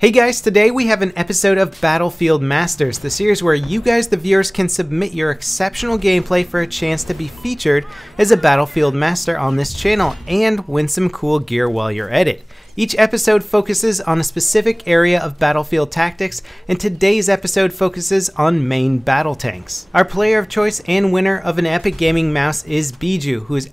Hey guys, today we have an episode of Battlefield Masters, the series where you guys, the viewers, can submit your exceptional gameplay for a chance to be featured as a Battlefield Master on this channel and win some cool gear while you're at it. Each episode focuses on a specific area of battlefield tactics, and today's episode focuses on main battle tanks. Our player of choice and winner of an Epic Gaming mouse is Bijuu, who is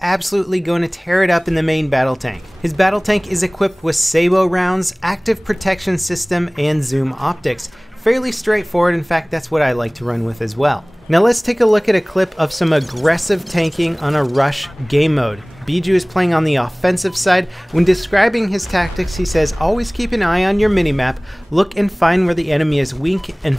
absolutely going to tear it up in the main battle tank. His battle tank is equipped with Sabot rounds, active protection system, and zoom optics. Fairly straightforward, in fact that's what I like to run with as well. Now let's take a look at a clip of some aggressive tanking on a rush game mode. Bijuu is playing on the offensive side. When describing his tactics, he says, always keep an eye on your minimap, look and find where the enemy is weak, and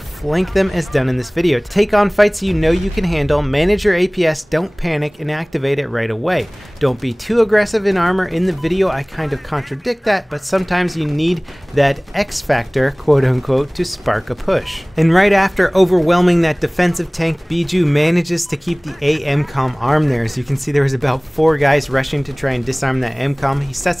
flank them as done in this video. Take on fights you know you can handle, manage your APS, don't panic, and activate it right away. Don't be too aggressive in armor. In the video, I kind of contradict that, but sometimes you need that X factor, quote unquote, to spark a push. And right after overwhelming that defensive tank, Bijuu manages to keep the MCOM arm there. As you can see, there was about four guys rushing to try and disarm that MCOM. He sets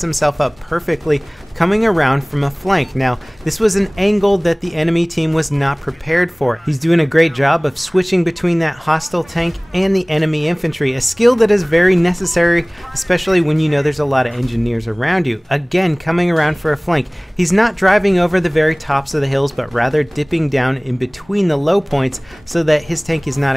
himself up perfectly, coming around from a flank. Now, this was an angle that the enemy team was not prepared for. He's doing a great job of switching between that hostile tank and the enemy infantry, a skill that is very necessary, especially when you know there's a lot of engineers around you. Again, coming around for a flank. He's not driving over the very tops of the hills, but rather dipping down in between the low points so that his tank is not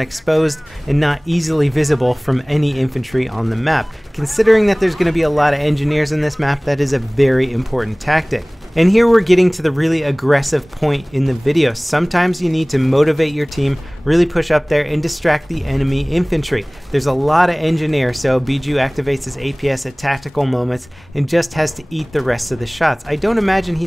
exposed and not easily visible from any infantry on the map. Considering that there's going to be a lot of engineers in this map, that is a very important tactic. And here we're getting to the really aggressive point in the video. Sometimes you need to motivate your team, really push up there and distract the enemy infantry. There's a lot of engineers, so Bijuu activates his APS at tactical moments and just has to eat the rest of the shots. I don't imagine he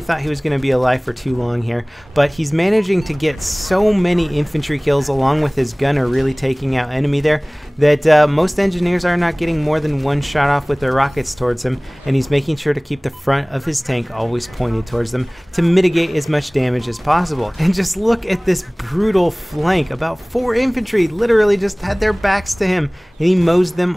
thought he was going to be alive for too long here, but he's managing to get so many infantry kills along with his gunner really taking out enemy there that uh, most engineers are not getting more than one shot off with their rockets towards him, and he's making sure to keep the front of his tank always pointed towards them to mitigate as much damage as possible. And just look at this brutal flank. About four infantry literally just had their backs to him, and he mows them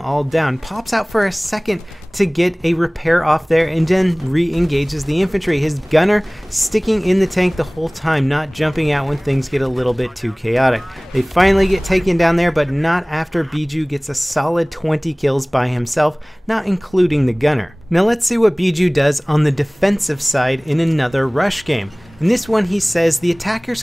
all down. Pops out for a second to get a repair off there and then re-engages the infantry. His gunner sticking in the tank the whole time, not jumping out when things get a little bit too chaotic. They finally get taken down there, but not after Bijuu gets a solid 20 kills by himself, not including the gunner. Now let's see what Bijuu does on the defensive side in another rush game. In this one, he says the attackers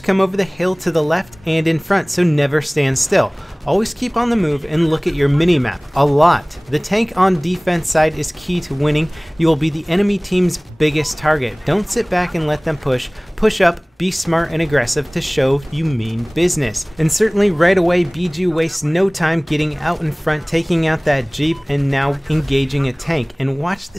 come over the hill to the left and in front, so never stand still. Always keep on the move and look at your minimap a lot. The tank on defense side is key to winning. You will be the enemy team's biggest target. Don't sit back and let them push. Push up, be smart and aggressive to show you mean business. And certainly right away, Bijuu wastes no time getting out in front, taking out that Jeep, and now engaging a tank. And watch the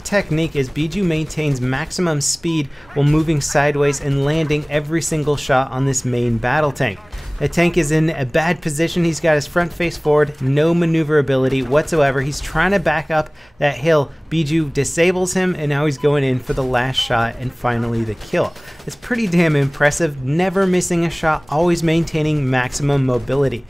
technique as Bijuu maintains maximum speed while moving sideways and landing every single shot on this main battle tank. The tank is in a bad position. He's got his front face forward, no maneuverability whatsoever. He's trying to back up that hill. Bijuu disables him, and now he's going in for the last shot and finally the kill. It's pretty damn impressive, never missing a shot, always maintaining maximum mobility.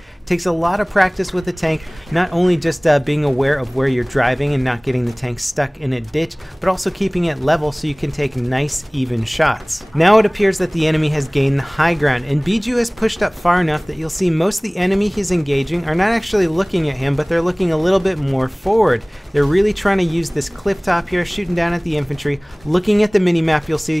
Takes a lot of practice with the tank, not only just uh, being aware of where you're driving and not getting the tank stuck in a ditch, but also keeping it level so you can take nice, even shots. Now it appears that the enemy has gained the high ground, and Bijuu has pushed up far enough that you'll see most of the enemy he's engaging are not actually looking at him, but they're looking a little bit more forward. They're really trying to use this cliff top here, shooting down at the infantry. Looking at the mini-map, you'll see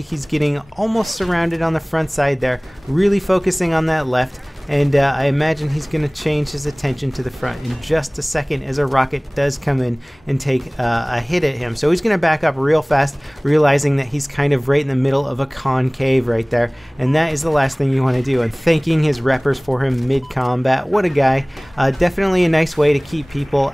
he's getting almost surrounded on the front side there, really focusing on that left and uh, I imagine he's going to change his attention to the front in just a second as a rocket does come in and take uh, a hit at him. So he's going to back up real fast, realizing that he's kind of right in the middle of a concave right there, and that is the last thing you want to do. And thanking his reppers for him mid-combat. What a guy. Uh, definitely a nice way to keep people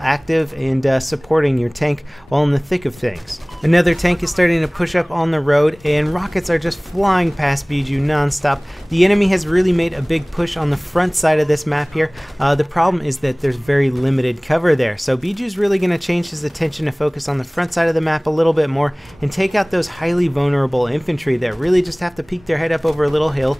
active and uh, supporting your tank while in the thick of things. Another tank is starting to push up on the road, and rockets are just flying past Bijuu non-stop. The enemy has really made a big push on the front side of this map here. Uh, the problem is that there's very limited cover there. So Bijuu's really going to change his attention to focus on the front side of the map a little bit more and take out those highly vulnerable infantry that really just have to peek their head up over a little hill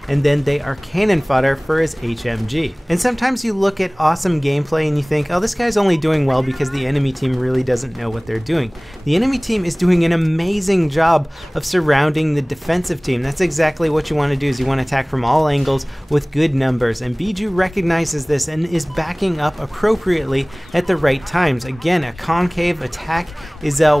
and then they are cannon fodder for his HMG. And sometimes you look at awesome gameplay and you think, oh, this guy's only doing well because the enemy team really doesn't know what they're doing. The enemy team is doing an amazing job of surrounding the defensive team. That's exactly what you want to do is you want to attack from all angles with good numbers. And Bijuu recognizes this and is backing up appropriately at the right times. Again, a concave attack is uh,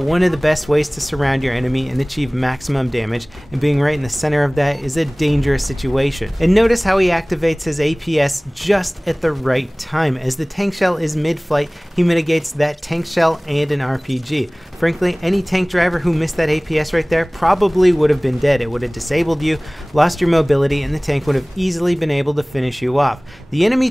one of the best ways to surround your enemy and achieve maximum damage. And being right in the center of that is a dangerous situation. And notice how he activates his APS just at the right time. As the tank shell is mid-flight, he mitigates that tank shell and an RPG. Frankly, any tank driver who missed that APS right there probably would have been dead. It would have disabled you, lost your mobility, and the tank would have easily been able to finish you off. The enemy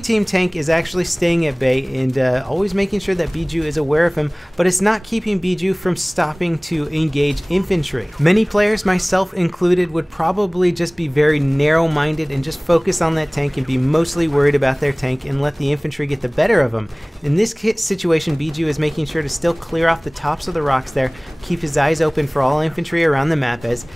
team tank is actually staying at bay and uh, always making sure that Bijuu is aware of him, but it's not keeping Bijuu from stopping to engage infantry. Many players, myself included, would probably just be very narrow-minded and just focus on that tank and be mostly worried about their tank and let the infantry get the better of them. In this situation, Bijuu is making sure to still clear off the tops of the rocks there, keep his eyes open for all infantry around the map as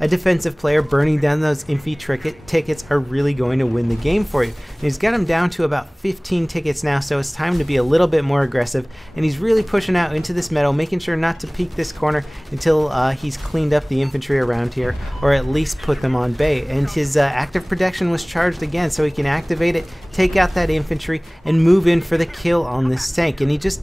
a defensive player burning down those infy tickets are really going to win the game for you. And he's got him down to about 15 tickets now, so it's time to be a little bit more aggressive. And he's really pushing out into this meadow, making sure not to peek this corner until uh, he's cleaned up the infantry around here, or at least put them on bay. And his uh, active protection was charged again, so he can activate it, take out that infantry, and move in for the kill on this tank. And he just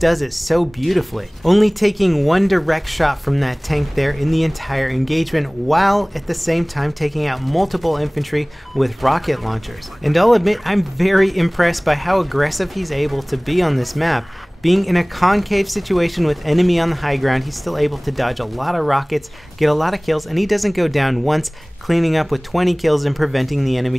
does it so beautifully. Only taking one direct shot from that tank there in the entire engagement, while at the same time taking out multiple infantry with rocket launchers. And I'll admit, I'm very impressed by how aggressive he's able to be on this map. Being in a concave situation with enemy on the high ground, he's still able to dodge a lot of rockets, get a lot of kills, and he doesn't go down once, cleaning up with 20 kills and preventing the enemy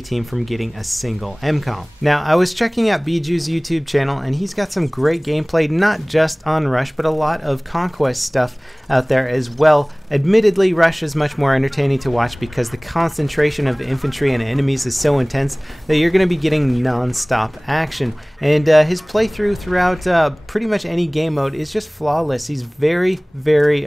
team from getting a single MCOM. Now, I was checking out Bijuu's YouTube channel, and he's got some great gameplay, not just on Rush, but a lot of Conquest stuff out there as well. Admittedly, Rush is much more entertaining to watch because the concentration of infantry and enemies is so intense that you're going to be getting non-stop action. And uh, his playthrough throughout uh, pretty much any game mode is just flawless. He's very, very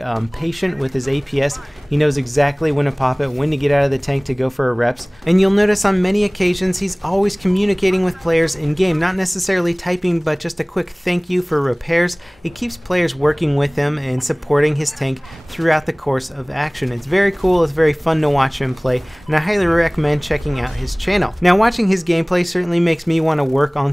um, patient with his APS. He knows exactly when to pop it, when to get out of the tank to go for a reps. And you'll notice on many occasions he's always communicating with players in game, not necessarily typing, but just a quick thank you for repairs. It keeps players working with him and supporting his tank throughout the course of action. It's very cool, it's very fun to watch him play, and I highly recommend checking out his channel. Now watching his gameplay certainly makes me want to work on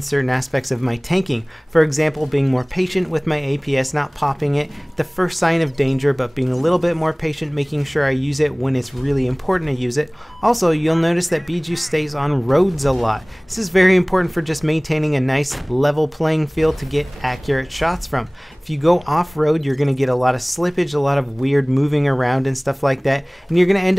certain aspects of my tanking. For example, being more patient with my APS, not popping it the first sign of danger, but being a little bit more patient, making sure I use it when it's really important to use it. Also, you'll notice that Bijuu stays on roads a lot. This is very important for just maintaining a nice level playing field to get accurate shots from. If you go off-road, you're going to get a lot of slippage, a lot of weird moving around and stuff like that, and you're going to end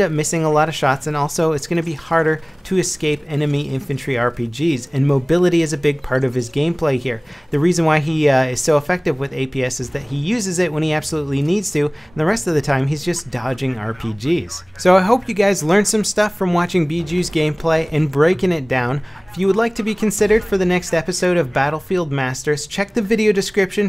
up missing a lot of shots, and also it's going to be harder to escape enemy infantry RPGs, and mobility is a big part of his gameplay here. The reason why he uh, is so effective with APS is that he uses it when he absolutely needs to, and the rest of the time he's just dodging RPGs. So I hope you guys learned some stuff from watching Bijuu's gameplay and breaking it down. If you would like to be considered for the next episode of Battlefield Masters, check the video description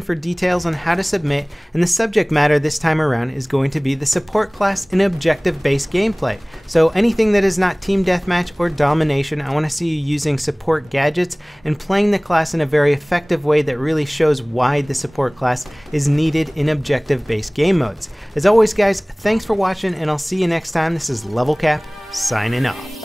for details on how to submit, and the subject matter this time around is going to be the support class in objective-based gameplay. So anything that is not team deathmatch or domination, I want to see you using support gadgets and playing the class in a very effective way that really shows why the support class is needed in objective-based game modes. As always guys, thanks for watching and I'll see you next time. This is Level Cap, signing off.